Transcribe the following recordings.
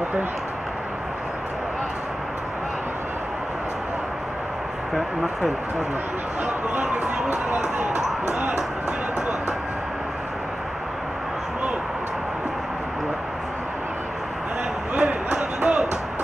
Okay. Marcel,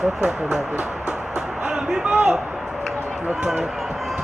Ocho, Ocho,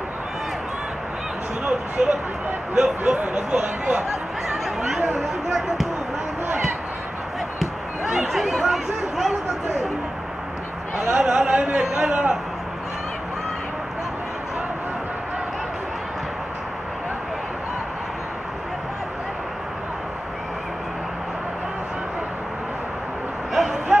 Yeah.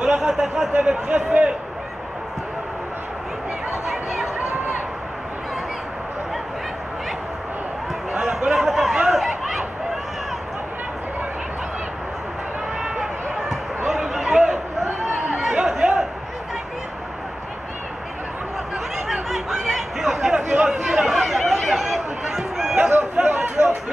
כל אחת אחת עמק חפר!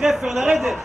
חפר, לרדת.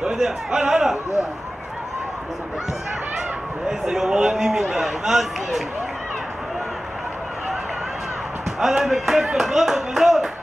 לא יודע, הלאה, הלאה. איזה יומרני מדי, מה זה? הלאה, בכיף, בראבו, בנות!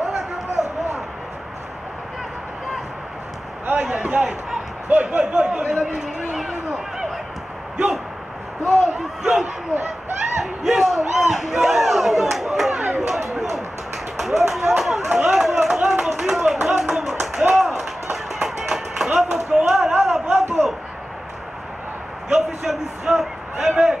Yapış Misrat. Evet.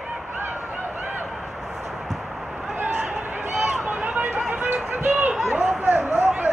رافع رافع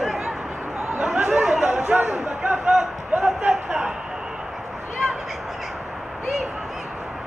نمشي نمشي مكافأة ولا بتطلع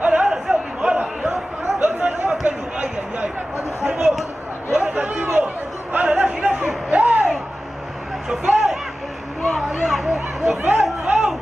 هلا هلا زاوية ورا لو تسجل مكان جمعية جاي جيبه ولا تجيبه هلا لخي لخي هاي شوفان شوفان فوق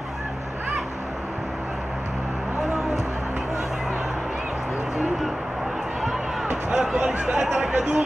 דורון השתלט על הכדור.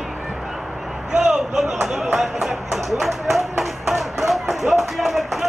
יואו, לא נורא, לא נורא, היה חזק מדי. יופי, יופי, יופי. יופי, המגנט.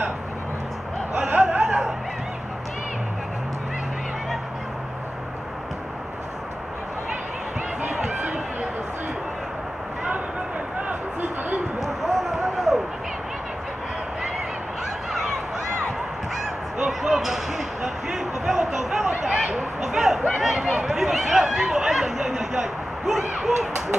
¡Ala! ¡Ala, ala, ala!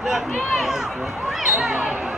Não, não.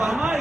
فهماي؟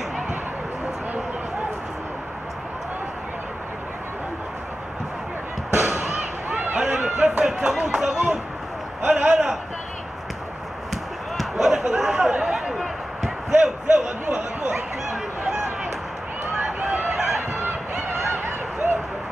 هلا بتلفت تموت تموت. هلا هلا. ودخل زاو زاو غدوها غدوها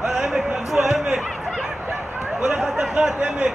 هلا أمك غدوها أمك. ولا حتى خات أمك.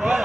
לא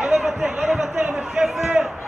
לוותר, לא לוותר, עמק חפר!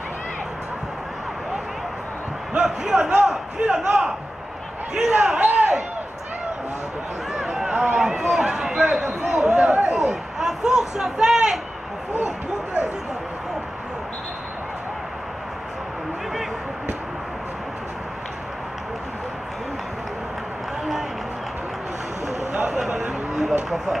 kafa.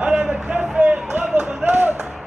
Allez, avec café, bravo, bonheur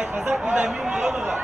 vai fazer com o mil milhões lá.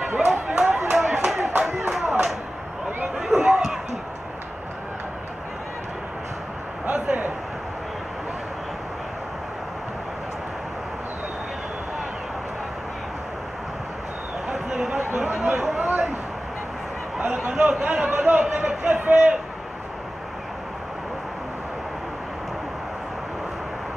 Fazer!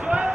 Joel!